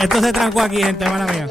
Esto se trancó aquí, gente, mala mía.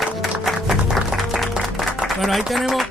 Bueno, ahí tenemos,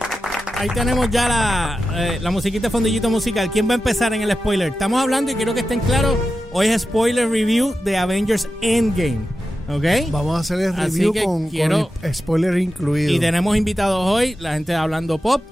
ahí tenemos ya la, eh, la musiquita fondillito musical. ¿Quién va a empezar en el spoiler? Estamos hablando y quiero que estén claros. Hoy es spoiler review de Avengers Endgame. ¿Ok? Vamos a hacer el review con, quiero- con spoiler incluido. Y tenemos invitados hoy, la gente de Hablando Pop,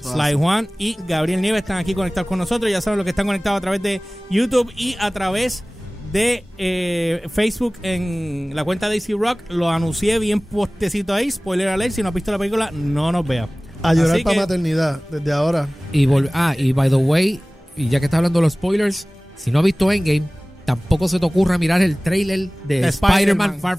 Sly Juan y Gabriel Nieves están aquí conectados con nosotros. Ya saben lo que están conectados a través de YouTube y a través de eh, Facebook en la cuenta de AC Rock. Lo anuncié bien postecito ahí. Spoiler alert, si no has visto la película, no nos vea. a llorar Así para que- maternidad desde ahora. Y ah, y by the way, y ya que estás hablando de los spoilers, si no has visto Endgame, tampoco se te ocurra mirar el trailer de, De Spider-Man Spider-Man. Far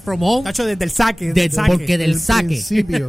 From Home, Tacho, desde el saque. Desde de- el saque. porque del El saque principio.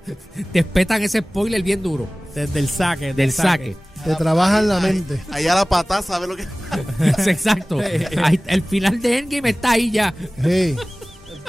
te petan ese spoiler bien duro. Desde el saque. desde Del el saque. Te trabajan la mente. Allá la patada sabe lo que. Exacto. Ahí- el final de Endgame está ahí ya. Hey,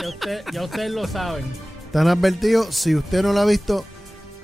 Ya, usted- ya ustedes lo saben. están advertidos. Si usted no la ha visto,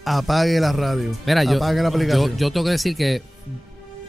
apague la radio. Mira, yo, apague la yo, aplicación. yo tengo que decir que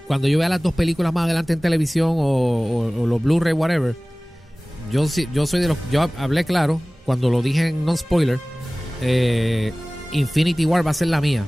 cuando yo vea las dos películas más adelante en televisión o, o- o los Blu-ray, whatever, yo, sí- yo soy de los. Yo hablé claro cuando lo dije en non-spoiler. eh, Infinity War va a ser la mía.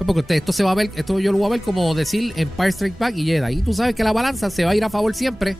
Pues Porque usted- esto se va a ver, esto yo lo voy a ver como decir Empire Strike Back y Jedi. Y tú sabes que la balanza se va a ir a favor siempre.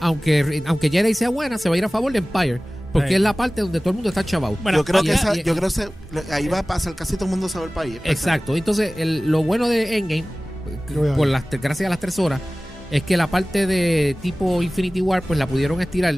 Aunque, aunque Jedi sea buena, se va a ir a favor de Empire. Porque Sí. es la parte donde todo el mundo está chavado. Bueno, yo creo que esa- yo creo que se- ahí va a pasar casi todo el mundo sabe el país. Exacto. Entonces, el- lo bueno de Endgame, por las, gracias a las tres horas, es que la parte de tipo Infinity War, pues la pudieron estirar,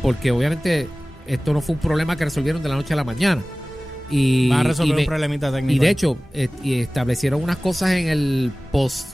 porque obviamente esto no fue un problema que resolvieron de la noche a la mañana. Y, Va a y resolver me- un problemita técnico. y de hecho, eh, y establecieron unas cosas en el post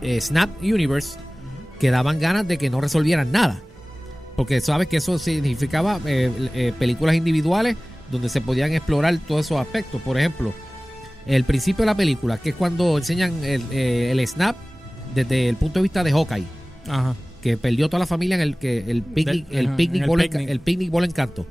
eh, Snap Universe que daban ganas de que no resolvieran nada. Porque sabes que eso significaba eh, películas individuales donde se podían explorar todos esos aspectos. Por ejemplo, el principio de la película, que es cuando enseñan el, el Snap desde el punto de vista de Hawkeye, Ajá. que perdió toda la familia en el que el picnic, el picnic en el ball picnic. el picnic ball encanto.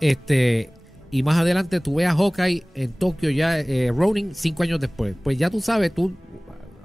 Este y más adelante tú ves a Hawkeye en Tokio ya eh, Ronin cinco años después. Pues ya tú sabes, tú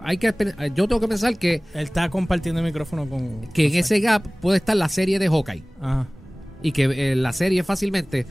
hay que pen- yo tengo que pensar que, Él está compartiendo el micrófono con. que en ese gap puede estar la serie de Hawkeye Ajá. y que eh, la serie fácilmente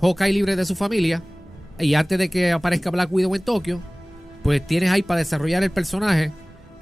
Hawkeye libre de su familia y antes de que aparezca Black Widow en Tokio, pues tienes ahí para desarrollar el personaje,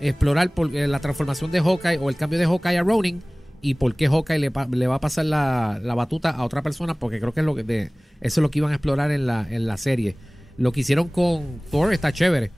explorar por, eh, la transformación de Hawkeye o el cambio de Hawkeye a Ronin y por qué Hawkeye le, le va a pasar la, la batuta a otra persona, porque creo que es lo que de, eso es lo que iban a explorar en la, en la serie. Lo que hicieron con Thor está chévere.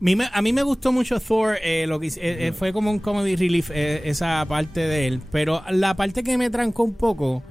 Mi a mí me gustó mucho Thor, eh, lo que hice- eh, eh, fue como un comedy relief eh, esa parte de él, pero la parte que me trancó un poco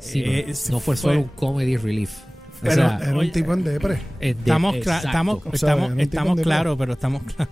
Sí, eh, no, fue solo un comedy relief. O Pero- sea, Era oye, un tipo en depre. es de- estamos cla- estamos O sea, estamos, estamos claros, pero estamos cla-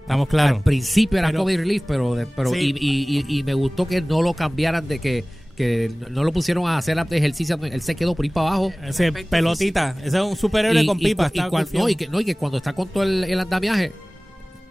estamos claros. Al principio era Pero- comedy relief, pero, pero Sí. y, y- y- y me gustó que no lo cambiaran de que, que no lo pusieron a hacer ejercicio. Él se quedó por ahí para abajo. Ese pelotita, ese es un superhéroe Y, con pipa. y no, y que, no, y que cuando está con todo el, el andamiaje,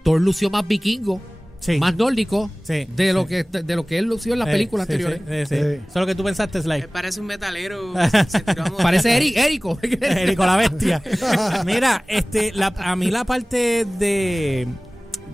Thor lució más vikingo, Sí. más nórdico Sí, de lo que de lo que él lució en las Eh, películas sí, anteriores. sí, sí, sí. Sí. Eso es lo que tú pensaste, Sly. parece un metalero. se. Parece Eric, Érico. Érico la bestia. Mira, este, la, a mí la parte de.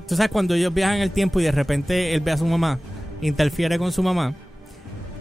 Tú sabes, cuando ellos viajan en el tiempo y de repente él ve a su mamá, interfiere con su mamá.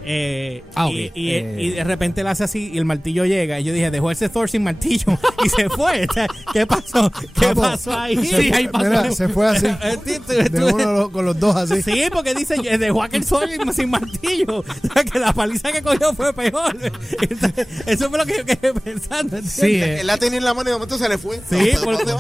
Eh, Ah, y, Eh. y de repente él hace así y el martillo llega. Y yo dije, dejó ese Thor sin martillo y se fue. O sea, ¿Qué pasó? ¿Qué Vamos. pasó ahí? Sí, ahí pasó. Mira, se fue así. De uno con los dos así. Sí, porque dice, eh, dejó aquel sol sin- martillo. O sea, que la paliza que cogió fue peor. Entonces, Eso fue lo que yo quedé pensando. ¿entiendes? Sí, eh, Él la tenía en la mano y de momento se le fue. Sí,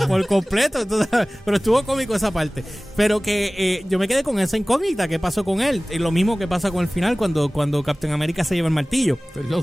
por, completo. entonces, pero estuvo cómico esa parte. Pero que eh, yo me quedé con esa incógnita. ¿Qué pasó con él? Y lo mismo que pasa con el final cuando, cuando Captain América se lleva el martillo. lo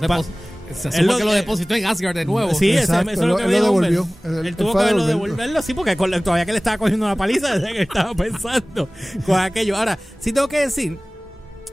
se él lo- que lo depositó en Asgard de nuevo. Sí, eso es lo él que él lo devolvió. Él- tuvo que haberlo devolverlo. sí, porque con- todavía que le estaba cogiendo una paliza, que estaba pensando con aquello. Ahora, sí tengo que decir,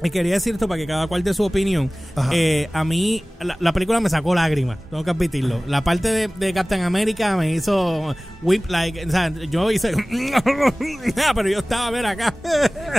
y quería decir esto para que cada cual dé su opinión. Eh, a mí, la, la película me sacó lágrimas, tengo que admitirlo. La parte de, de Captain America me hizo whip like, o sea, yo hice, pero yo estaba a ver acá.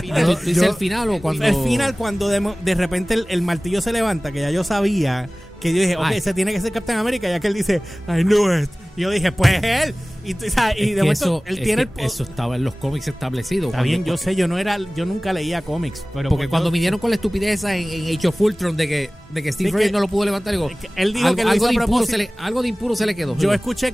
¿Tú, tú yo- el final o cuando El final, cuando de, de repente el, el martillo se levanta, que ya yo sabía, que yo dije, ok, Ay. ese tiene que ser Captain America, ya que él dice, I knew it. Y yo dije, pues él. Y, o sea, y de momento eso, él tiene el eso estaba en los cómics establecido. Está bien, yo sé, yo no era, yo nunca leía cómics, pero Porque pues cuando yo- vinieron con la estupidez esa en, en Age of Ultron de que, de que Steve Rogers no lo pudo levantar, digo, él dijo algo, que algo de impuro se le, algo de impuro se le quedó. Yo escuché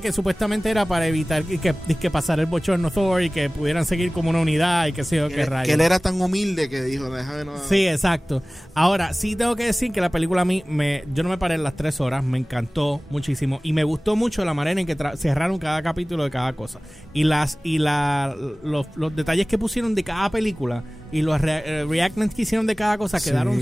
que supuestamente era para evitar que, que, que pasara el bochorno Thor y que pudieran seguir como una unidad y que sé yo Que, qué rayos. que él era tan humilde que dijo, déjame no. Sí, exacto. Ahora, sí tengo que decir que la película a mí, me, yo no me paré en las tres horas, me encantó muchísimo y me gustó mucho la manera en que cerraron cada capítulo de cada cosa. Y las y la los, los detalles que pusieron de cada película y los re- eh, reactments que hicieron de cada cosa Sí. quedaron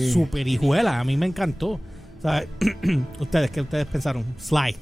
súper hijuelas. A mí me encantó. O sea, ustedes, ¿qué ustedes pensaron? Sly.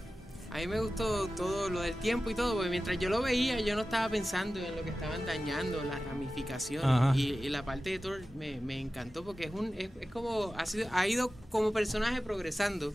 A mí me gustó todo lo del tiempo y todo, porque mientras yo lo veía, yo no estaba pensando en lo que estaban dañando, las ramificaciones. Y, y la parte de Thor me, me encantó porque es un es, es como ha, sido, ha ido como personaje progresando.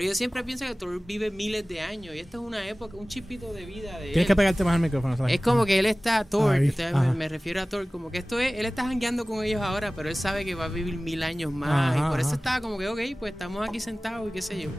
Pero yo siempre pienso que Thor vive miles de años y esta es una época, un chipito de vida de Tienes él. que pegarte más al micrófono. Es como que él está, Thor, me, me refiero a Thor, como que esto es, él está jangueando con ellos ahora, pero él sabe que va a vivir mil años más. Ajá, y por eso estaba como que, ok, pues estamos aquí sentados y qué sé yo.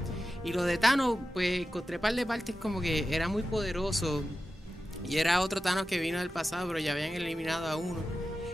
Y lo de Thanos, pues encontré par de partes como que era muy poderoso. Y era otro Thanos que vino del pasado, pero ya habían eliminado a uno.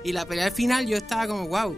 Y la pelea al final yo estaba como, wow,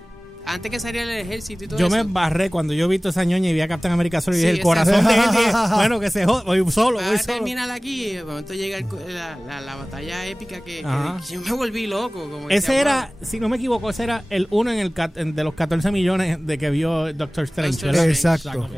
antes que saliera el ejército y todo Yo eso. me barré cuando yo vi toda esa ñoña y vi a Captain América solo y Sí, dije, el exacto. corazón de él. dije, bueno, que se joda, voy solo, voy solo. terminar aquí y de momento llega el la, la- la batalla épica que, yo me volví loco. Como Ese era, si no me equivoco, ese era el uno en el cat- en- de los 14 millones de que vio Doctor Strange. Doctor. Exacto.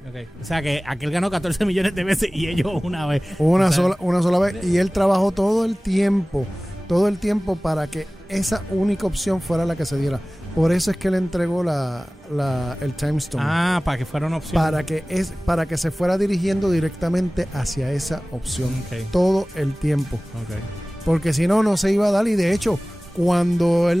Ok. O sea que aquel ganó 14 millones de veces y ellos una vez. Una O sea, sola, una sola vez. Y él trabajó todo el tiempo, todo el tiempo para que esa única opción fuera la que se diera. Por eso es que le entregó la, la- el Time Stone. Ah, para que fuera una opción. para que es para que se fuera dirigiendo directamente hacia esa opción todo el tiempo Ok. porque si no no se iba a dar y de hecho cuando él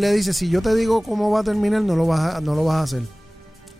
le dice si yo te digo cómo va a terminar no lo vas a, no lo vas a hacer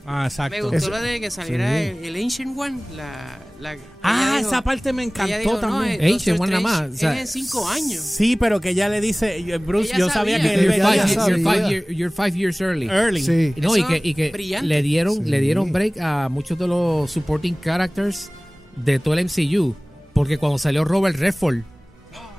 Ah, Me exacto. gustó Eso- lo de que saliera sí. el, el Ancient One. La, la, Ah, dijo- esa parte me encantó dijo, no, también. eh, Doctor Ancient nada más, o sea, es cinco años. Sí, pero que ella le dice, eh, Bruce, Ella yo sabía sabía. que él You're five, you're five year- you're five years early. early. sí No, y que, y que brillante. le dieron, Sí. le dieron break a muchos de los supporting characters de todo el MCU. Porque cuando salió Robert Redford,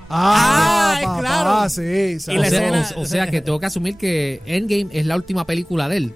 ah, Ay, papá, claro. sí o sea, o- o sea que tengo que asumir que Endgame es la última película de él.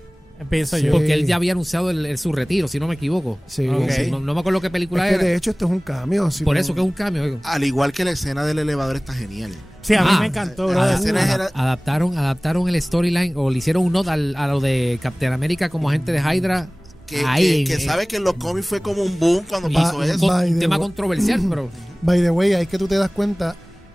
Pienso Sí. yo. Porque él ya había anunciado el- el- su retiro, si no me equivoco. Sí, sí. No, no me acuerdo qué película Es que era. de hecho esto es un cambio si Por no- eso que es un cambio. Al igual que la escena del elevador está genial. Sí, a mí Ah, me encantó, ah, brother. la escena Ada- era- adaptaron, adaptaron el storyline o le hicieron un note al- a lo de Captain América como agente de Hydra. Que, Ahí, que, que eh, sabe que en los cómics fue como un boom cuando pasó Ah, eso. un the tema way. controversial, pero by the way ahí que tú te das cuenta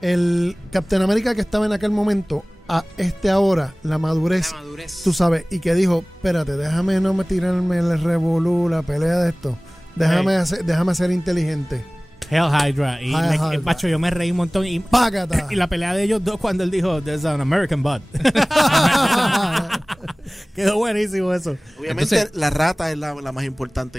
el Captain América que estaba en aquel momento a este ahora la madurez La madurez. tú sabes, y que dijo, espérate, déjame no me tirarme el revolú, la pelea de esto. Déjame, hacer- déjame ser inteligente. Hell Hydra. Y Hell me- Hydra. macho, yo me reí un montón. Y, y la pelea de ellos dos cuando él dijo, there's an American butt. Quedó buenísimo eso. Obviamente Entonces- la rata es la, la más importante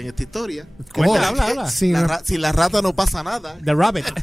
en esta historia. Cuéntala, habla, habla. Sí, La ra- sin la rata no pasa nada. The Rabbit.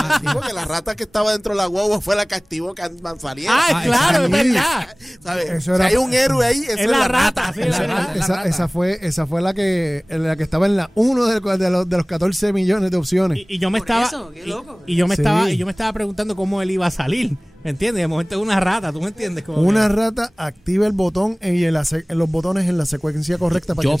Sí, porque la rata que estaba dentro de la guagua fue la que activó saliera. ah, Ah, claro, es verdad. ¿Sabes? Eso Si era- hay un héroe ahí, esa Es la rata, sí, La rata. verdad. esa, rata. esa fue esa fue la que la que estaba en la uno de, de los, de los 14 millones de opciones. Y, y yo me Por estaba eso, qué y- yo me Sí. estaba y yo me estaba preguntando cómo él iba a salir, ¿me entiendes? De momento es una rata, ¿tú me entiendes? Como Una que- rata activa el botón y en, la en los botones en la secuencia correcta para yo que él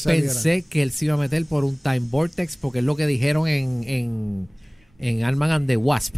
saliera. pensé que él se iba a meter por un Time Vortex porque es lo que dijeron en, en, en Ant-Man and the Wasp.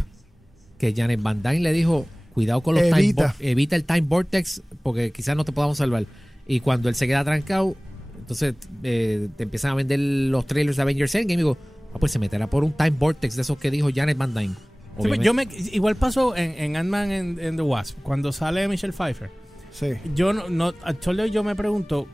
Que Janet Van Dyne le dijo, cuidado con los Time Evita. Vor- evita el Time Vortex porque quizás no te podamos salvar. Y cuando él se queda trancado, entonces eh, te empiezan a vender los trailers de Avengers Endgame y digo, ah, pues se meterá por un Time Vortex de esos que dijo Janet Van Dyne. Sí, pues Obviamente. yo me, igual pasó en, en Ant-Man and, and the Wasp, cuando sale Michelle Pfeiffer. Sí. Yo no, no a Cholo yo me pregunto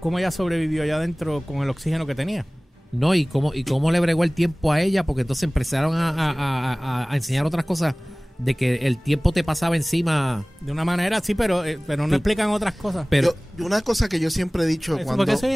cómo ella sobrevivió allá adentro con el oxígeno que tenía. No, y cómo, y cómo le bregó el tiempo a ella, porque entonces empezaron a, a- a- a- a enseñar otras cosas de que el tiempo te pasaba encima. De una manera, sí, pero, eh, pero no explican otras cosas. Pero Yo- una cosa que yo siempre he dicho, cuando, cuando, así,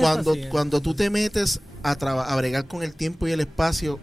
¿eh? cuando tú te metes a, traba- a bregar con el tiempo y el espacio,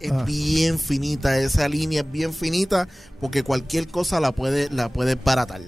es Ah. bien finita, esa línea es bien finita, porque cualquier cosa la puede, la puede baratar.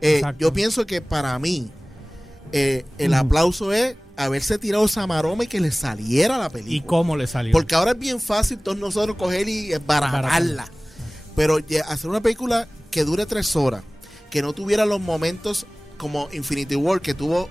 Eh, yo pienso que para mí, eh, el aplauso es haberse tirado esa maroma y que le saliera la película. ¿Y cómo le salió? Porque ahora es bien fácil todos nosotros coger y baratarla. Pero hacer una película que dure tres horas, que no tuviera los momentos como Infinity War, que tuvo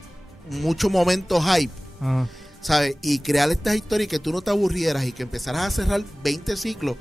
muchos momentos hype, Ajá. ¿Sabes? Y crear estas historias y que tú no te aburrieras y que empezaras a cerrar 20 ciclos.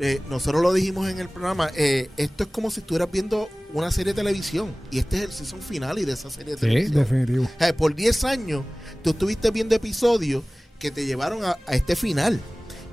Eh, nosotros lo dijimos en el programa, eh, esto es como si estuvieras viendo una serie de televisión y este es el season final y de esa serie de Sí, televisión. Definitivo. O sea, por 10 años tú estuviste viendo episodios que te llevaron a, a este final.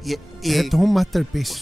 Y, y- Esto es un masterpiece.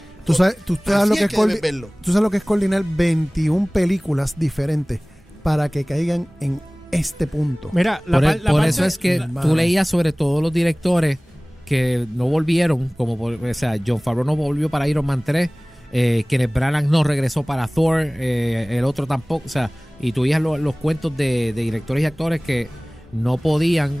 Tú sabes, tú sabes así lo que es es que coordi- debes verlo. tú sabes lo que es coordinar 21 películas diferentes para que caigan en este punto. Mira, la por par- el- la por parte- eso es que la- tú leías sobre todos los directores que no volvieron, como por- o sea, John Favreau no volvió para Iron Man 3, eh, Kenneth Branagh no regresó para Thor, eh, el otro tampoco, o sea, y tú veías lo- los cuentos de, de directores y actores que no podían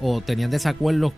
o tenían desacuerdos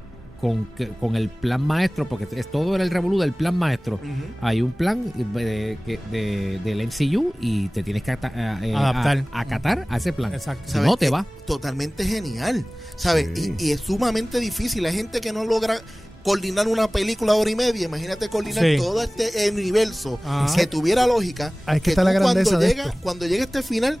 con, que- con el plan maestro, porque es, todo era el revolú del plan maestro. Hay un plan de, que- de- del MCU y te tienes que ata- eh, Adaptar. a- acatar a ese plan. Exacto. Si no, te Eh, va. Totalmente genial. ¿Sabes? Sí. Y, y es sumamente difícil. Hay gente que no logra coordinar una película de hora y media. Imagínate coordinar Sí. todo este universo Ajá. que tuviera lógica. Ahí es que que está la grandeza cuando de llega, esto. cuando llega este final,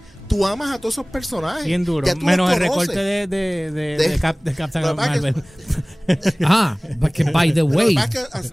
tú amas a todos esos personajes. Bien duro. Menos el conoces. recorte de, de, de, De- de Cap- de Captain Marvel. Ah, que by the way,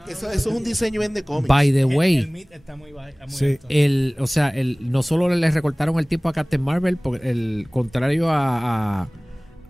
eso, eso es un diseño bien de cómics. by the El, el way, meat está muy, bajo- muy Sí. alto. el, o sea, el, no solo le recortaron el tiempo a Captain Marvel, porque el contrario a, a,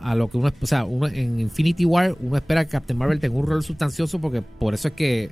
a lo que uno, o sea, en Infinity War uno espera que Captain Marvel tenga un rol sustancioso, porque por eso es que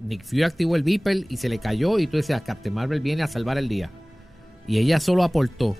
Nick Fury activó el Viper y se le cayó y tú decías, Captain Marvel viene a salvar el día. Y ella solo aportó.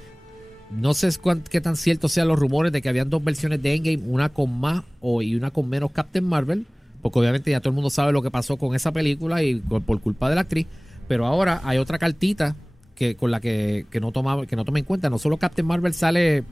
No sé qué tan ciertos sean los rumores de que habían dos versiones de Endgame, una con más o, y una con menos Captain Marvel, porque obviamente ya todo el mundo sabe lo que pasó con esa película y por, por culpa de la actriz. Pero ahora hay otra cartita que con la que, que no toma que no toma en cuenta. No solo Captain Marvel sale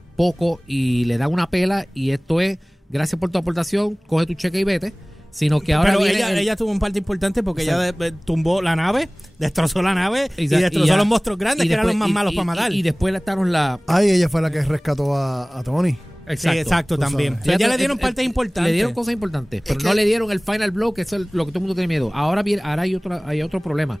poco y le da una pela y esto es gracias por tu aportación, coge tu cheque y vete, sino que ahora Pero viene ella, el- ella tuvo un parte importante porque ella de- de- tumbó la nave, destrozó la nave y Exacto, destrozó ya- a los monstruos grandes, que eran los más y- malos y- para matar. Y, y después le estaron la Ahí ella fue la que rescató a, a Tony. sí, exacto, tú también. O sea, ya le dieron el- partes el- importantes. Le dieron cosas importantes, pero Es no le dieron el final blow, que eso es lo que todo el mundo tiene miedo. Ahora viene, ahora hay otro, hay otro problema.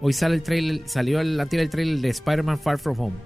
Hoy sale el trailer, salió el antes del trailer de Spider-Man Far From Home.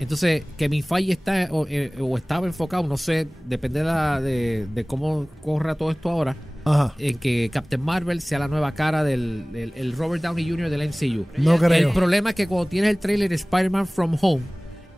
Entonces, Kevin Feige está o, eh, o estaba enfocado, no sé, depende de, la- de, de cómo corra todo esto ahora, Ajá. en que Captain Marvel sea la nueva cara del, del- el Robert Downey Jr. del MCU. No creo. El problema es que cuando tienes el trailer de Spider-Man From Home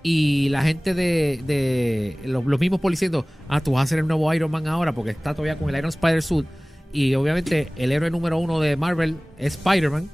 y la gente de, de los, los mismos policías diciendo, ah, tú vas a ser el nuevo Iron Man ahora porque está todavía con el Iron Spider Suit y obviamente el héroe número uno de Marvel es Spider-Man.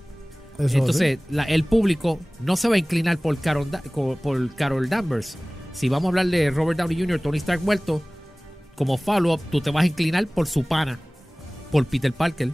Eso Entonces la- el público no se va a inclinar por Carol, por Danvers. Si vamos a hablar de Robert Downey Jr., Tony Stark muerto, como follow-up, tú te vas a inclinar por su pana, por Peter Parker.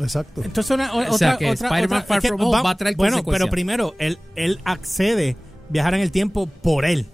Exacto. Entonces, una, o- O otra, sea, que Spider-Man Far es que From Home va a traer Bueno, pero primero, él, él accede viajar en el tiempo por él.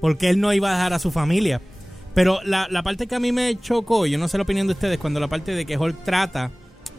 Porque él no iba a dejar a su familia. Pero la, la parte que a mí me chocó, yo no sé la opinión de ustedes, cuando la parte de que Hulk trata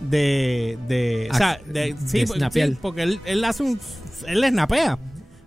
de. de o sea, de, sí, de sí, porque él, él hace un. Él le snapea.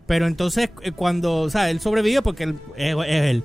Pero entonces, eh, cuando. O sea, él sobrevivió porque él, es, es él.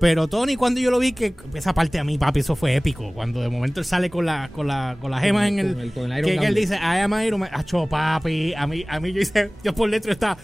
Pero Tony, cuando yo lo vi, que esa parte a mí, papi, eso fue épico. Cuando de momento él sale con la, con la, con la gema en el. Con el- con el Iron que, que él dice, I am Iron Man. Acho, papi. A mí, a mí yo hice, yo por dentro estaba,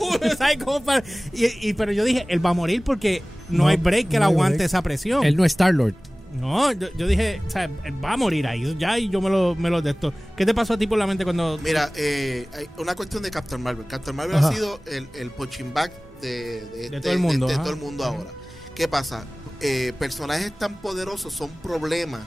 ¡Woo! ¿Sabes cómo para- y, y- pero yo dije, él va a morir porque no, No, hay break que no hay aguante break. esa presión. Él no es Star-Lord. No, yo, yo dije, o sea, va a morir ahí. Ya, y yo me lo, me lo de esto. ¿Qué te pasó a ti por la mente cuando. Mira, eh, hay una cuestión de Captain Marvel. Captain Marvel Ajá. ha sido el, el punching back de, de, este- todo el mundo, de- todo el mundo ahora. ¿Qué pasa? Eh, personajes tan poderosos son problemas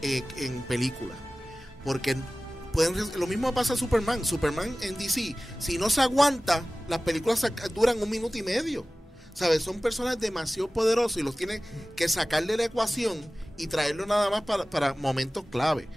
eh, en películas. Porque pueden, lo mismo pasa a Superman. Superman en DC, si no se aguanta, las películas duran un minuto y medio. ¿Sabes? Son personas demasiado poderosos y los tienen que sacar de la ecuación y traerlo nada más para, para momentos clave.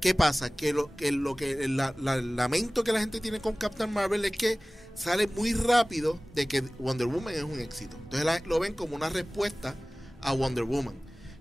¿Qué pasa? Que lo que, lo que el lamento que la gente tiene con Captain Marvel es que sale muy rápido de que Wonder Woman es un éxito. Entonces la- lo ven como una respuesta a Wonder Woman.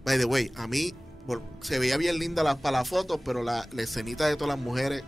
By the way, a mí se veía bien linda la, para la foto, pero la, la escenita de todas las mujeres.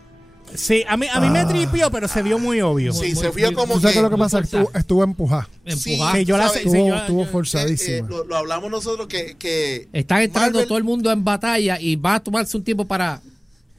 Sí, a mí, a mí me Ah. tripió, pero se vio muy obvio. sí, muy- se vio como ¿Tú sabes que. lo que pasa? Estuvo, estuvo empujada. Empujar. Sí, yo la ¿sabes? sé- sí, Estuvo, estuvo Eh, eh, lo, lo hablamos nosotros que, que Están entrando Marvel- todo el mundo en batalla y va a tomarse un tiempo para.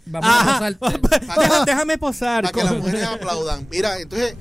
Vamos a Ajá. pasar- Deja- déjame posar. para que las mujeres aplaudan. Mira, entonces.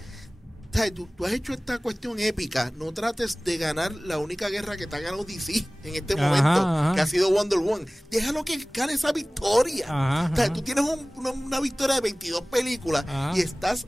Tú, tú has hecho esta cuestión épica. No trates de ganar la única guerra que te ha ganado DC en este Ajá, momento, ajá. que ha sido Wonder Woman. Déjalo que gane esa victoria. Ajá, O sea, ajá. tú tienes un- una, una victoria de 22 películas Ajá. y estás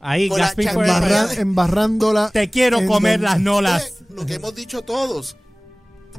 Ahí, con la. Embarra- embarrándola. Te quiero comer las nolas. Lo que hemos dicho todos.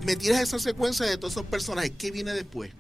Me tiras esa secuencia de todos esos personajes. ¿Qué viene después?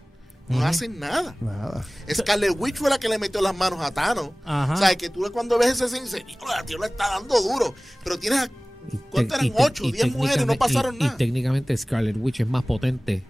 No hacen nada. Nada. Scarlet Witch fue la que le metió las manos a Thanos. Ajá. O sea, que tú cuando ves ese "Híjole, la tío le está dando duro. Pero tienes a, y ¿cuántas te- eran? y te- Ocho, y diez mujeres, no pasaron y- nada. Y técnicamente Scarlet Witch es más potente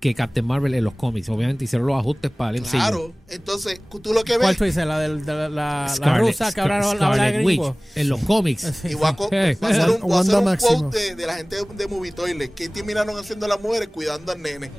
que Captain Marvel en los cómics. Obviamente hicieron los ajustes para el MCU. Claro. Entonces, tú lo que ¿Cuál ves, tú dices? La, del- de la, la, la Scarlet- rusa que ahora habla de Scarlet Witch en los cómics. y voy a, co- voy a hacer un, voy a hacer Wanda un Maximoff. quote de, de la gente de, de Movie Toilet. ¿Qué terminaron haciendo las mujeres? Cuidando al nene.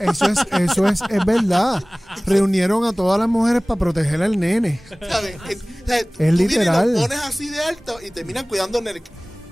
Eso es, eso es, es verdad. Reunieron a todas las mujeres para proteger al nene. ¿Sabes? Eh, tú vienes y literal. lo pones así de alto y terminan cuidando al nene.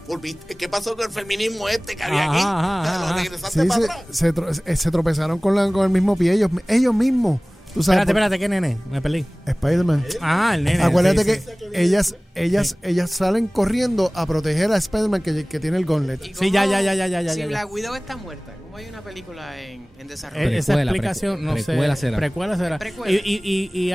Volviste- ¿Qué pasó con el feminismo este que había aquí? ajá, O sea, ajá. Lo regresaste Sí, para se, atrás. se, tro- eh, se tropezaron con, la, con el mismo pie ellos, ellos mismos. Tú sabes, Espérate, espérate, ¿qué nene? Me perdí. Spider-Man. Ah, el nene. Acuérdate sí, que sí. ellas ellas ellas salen corriendo a proteger a Spider-Man que, que tiene el gauntlet. ¿Y Sí, ya, ya, ya, ya, ya, ya, Si ya. Black Widow está muerta, ¿cómo hay una película en, en desarrollo? Eh, esa Precuela, explicación, precu- no sé. precuela será. Precuela será. Precuela. Y, y, y, y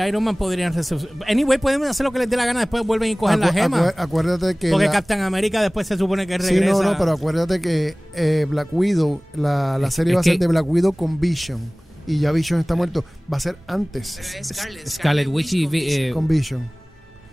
Iron Man podrían resu- Anyway, pueden hacer lo que les dé la gana, después vuelven y cogen la Acu- gema. acu- acuérdate que Porque la- Captain America después se supone que Sí, regresa. no, no, pero acuérdate que eh, Black Widow, la, la serie es va a ser que- de Black Widow con Vision. Y ya Vision está muerto. Va a ser Pero antes es Scarlet, Scarlet Witch y con Vi- Vision. eh, con Vision.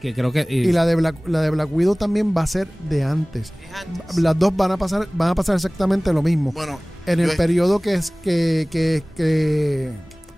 que creo que Y la de Black, la de Black Widow también va a ser de antes. Es antes. Las dos van a pasar, van a pasar exactamente lo mismo. Bueno, En el yo- periodo que es que, que, que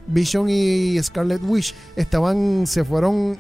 Vision y Scarlet Witch estaban, se fueron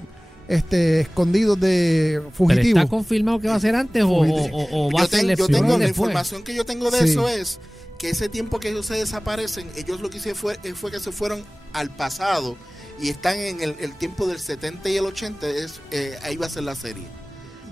este escondidos de pero fugitivos. está confirmado que va a ser antes o, o- o- o va yo, a ser ten- yo tengo la después. información que yo tengo de Sí. eso es que ese tiempo que ellos se desaparecen, ellos lo que hicieron fue, eh, fue que se fueron al pasado y están en el, el tiempo del 70 y el 80, es, eh, ahí va a ser la serie.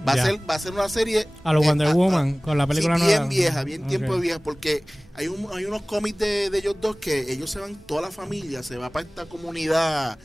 Va Ya. a, ser, va a ser una serie A lo eh, Wonder a- a- Woman, con la sí, película bien nueva. vieja, bien tiempo Ok. de vieja, porque hay, un, hay unos cómics de, de ellos dos que ellos se van, toda la familia se va para esta comunidad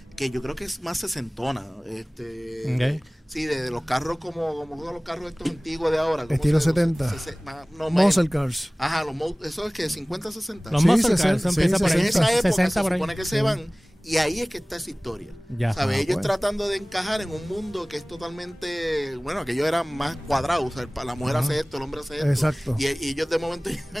que yo creo que es más sesentona. Este, Ok. Sí, de, de los carros como, como todos los carros estos antiguos de ahora. ¿cómo Estilo se- 70. se- se- ma- no, Muscle Cars. Ajá, los eso es que 50, 60. Los Sí, muscle cars, 60, eso sí, empieza por en ahí. 60. esa época 60 se por ahí. supone que se Sí. van y ahí es que está esa historia. Ya. ¿Sabes? Ah, Ellos bueno. tratando de encajar en un mundo que es totalmente, bueno, que ellos eran más cuadrados, o sea, la mujer hace esto, el hombre hace esto. Exacto. Y, y ellos de momento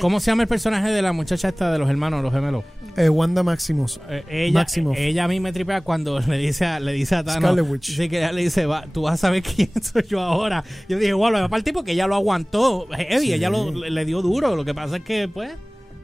¿Cómo se llama el personaje de la muchacha esta de los hermanos, los gemelos? Eh, Wanda Maximus. Eh, ella, Maximoff. ella a mí me tripea cuando le dice a, le dice a Thanos. Scarlet Witch. Sí, que ella le dice, va, tú vas a saber quién soy yo ahora. Yo dije, wow, lo va a partir porque ella lo aguantó heavy, Sí. ella lo, le, le dio duro. Lo que pasa es que, pues,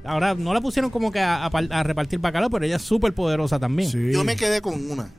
ahora no la pusieron como que a, a a repartir bacalao, pero ella es súper poderosa también. Sí. yo me quedé con una.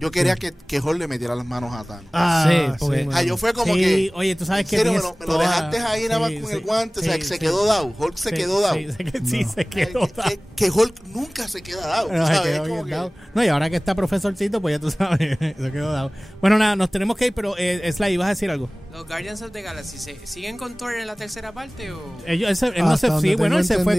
Yo quería que, que Hulk le metiera las manos a Thanos. Ah, Sí, porque-. Ah, yo fue como Sí, que. oye, tú sabes en que serio, me lo, me lo dejaste ahí nada más Sí, con sí, el guante, o sea, sí, que se sí. quedó dado. Hulk se Sí, quedó dado. Sí, se, No. se quedó que, dado. que- que Hulk nunca se queda dado. No, se ¿sabes? quedó Es como bien que- dado. No, y ahora que está profesorcito, pues ya tú sabes, se quedó dado. Bueno, nada, nos tenemos que ir, pero eh, Sly, ¿vas a decir algo? ¿Los Guardians of the Galaxy ¿se- siguen con Thor en la tercera parte o...? Ellos, ese- él no se, sí, bueno, él se fue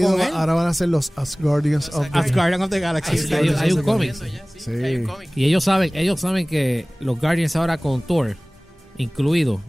con él. Ahora van a ser los Asgardians of the Asgardian of the Galaxy. Sí, hay- hay un cómic. Sí. Hay un cómic. Y ellos saben, ellos saben que los Guardians ahora con Thor incluido,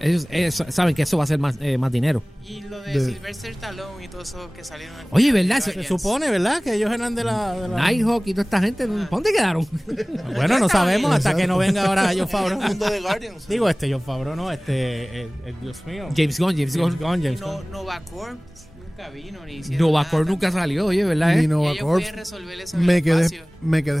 ellos, ellos saben que eso va a ser más, eh, más dinero. Y lo de, De- Sylvester Stallone y todos esos que salieron. al Oye, ¿verdad? Se- supone, ¿verdad? Que ellos eran de la... de la- Nighthawk y toda esta gente, ¿dónde quedaron? Bueno, no sabemos hasta que no venga ahora John El Favreau. mundo de Guardians. Digo, este John Favreau, no, este... eh, eh, Dios mío. James Gunn, James James Gunn. Gunn, Y James no, Gunn. Novacorp nunca vino ni hicieron Novacor nada. nunca salió, oye, ¿verdad? Ni Eh? Eso Me quedé, me quedé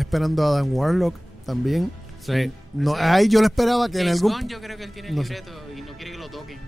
esperando a Dan Warlock también. Sí. No, Sí. ahí yo le esperaba que en algún Gunn, yo creo que él tiene el no sé. libreto y no quiere que lo toquen.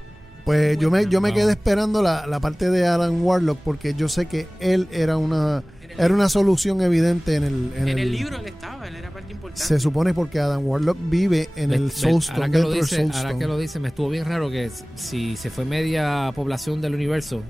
Pues yo me, yo me quedé esperando la, la parte de Adam Warlock porque yo sé que él era una era una solución evidente en el en, en el, el libro él estaba, él era parte importante. se supone porque Adam Warlock vive en el Soulstone ahora, que lo dice, ahora Soulstone. que lo dice, me estuvo bien raro que si se fue media población del universo,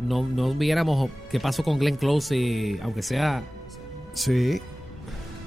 no, no viéramos qué pasó con Glenn Close, y, aunque sea... Sí.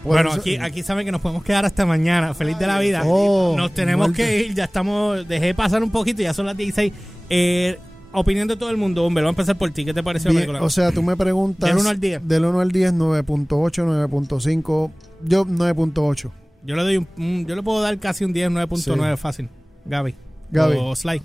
Por Bueno, eso- aquí, aquí saben que nos podemos quedar hasta mañana. Feliz de la vida. Oh, Nos tenemos muerte. que ir, ya estamos, dejé pasar un poquito, ya son las 16. Eh, opinión de todo el mundo, hombre, vamos a empezar por ti. ¿Qué te pareció la Bien, película? o sea, tú me preguntas. Del uno al diez. Del 1 al 10, 9.8, 9.5. Yo, 9.8. yo le doy un, un- yo le puedo dar casi un 10, 9.9 fácil. Gaby. Gaby. O Sly.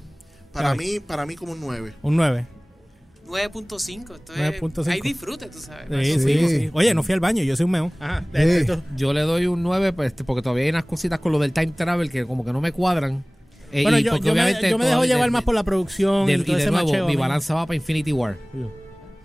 Para Gaby. mí, para mí como un 9. Un 9. 9.5. Esto es. 9.5. Hay disfrute, tú sabes. Sí, sí, Sí. sí. Oye, no fui al baño, yo soy un meón. Ajá. Yo le doy un 9 pues, este, porque todavía hay unas cositas con lo del time travel que como que no me cuadran. Eh, Bueno, y yo, porque yo me, obviamente yo me dejo llevar de- más por la producción de- y y todo de ese nuevo, macheo. mi ¿no? balanza va para Infinity War.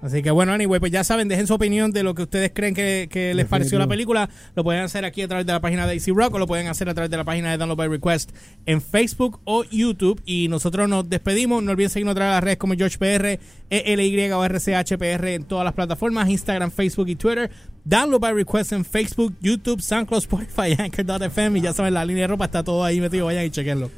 Así que bueno, anyway, pues ya saben, dejen su opinión de lo que ustedes creen que, que les pareció la película. Lo pueden hacer aquí a través de la página de AC Rock o lo pueden hacer a través de la página de Download by Request en Facebook o YouTube. Y nosotros nos despedimos. No olviden seguirnos a través de las redes como GeorgePR, ELY o RCHPR en todas las plataformas, Instagram, Facebook y Twitter. Download by Request en Facebook, YouTube, SoundCloud, Spotify, Anchor.fm. Y ya saben, la línea de ropa está todo ahí metido. Vayan y chequenlo.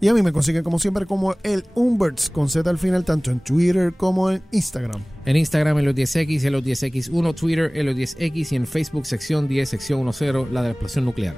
Y a mí me consiguen como siempre como el Umberts con Z al final, tanto en Twitter como en Instagram. En Instagram en los 10X, en los 10X1, Twitter en los 10X y en Facebook sección 10, sección 10, la de la explosión nuclear.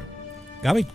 Gaby,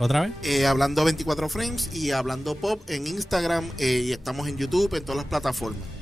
otra vez. Eh, hablando 24 frames y hablando pop en Instagram eh, y estamos en YouTube, en todas las plataformas.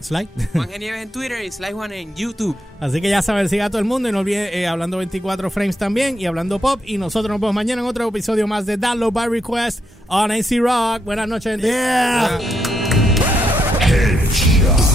Slide. Juan G. Nieves en Twitter y Sly Juan en YouTube. Así que ya saben, siga a todo el mundo y no olviden eh, hablando 24 frames también y hablando pop. Y nosotros nos vemos mañana en otro episodio más de Download by Request on AC Rock. Buenas noches. Yeah.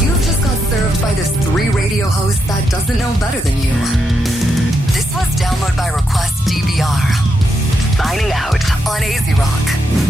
You've just got served by this three radio host that doesn't know better than you. This was Download by Request DVR. Signing out on AZ Rock.